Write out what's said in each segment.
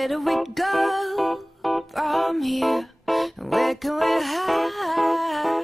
Where do we go from here? Where can we hide?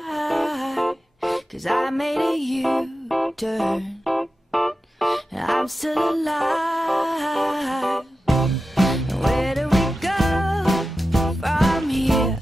Cause I made a U-turn. And I'm still alive. Where do we go from here?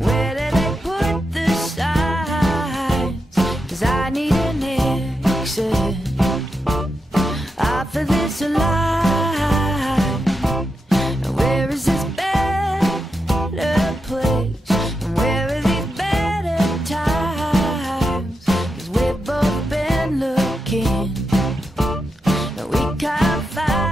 Where do they put the signs? Cause I need an exit.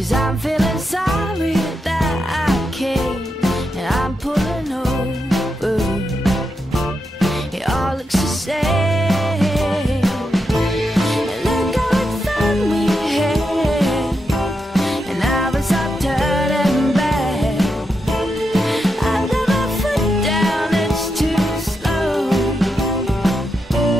Cause I'm feeling sorry that I came and I'm pulling over. It all looks the same.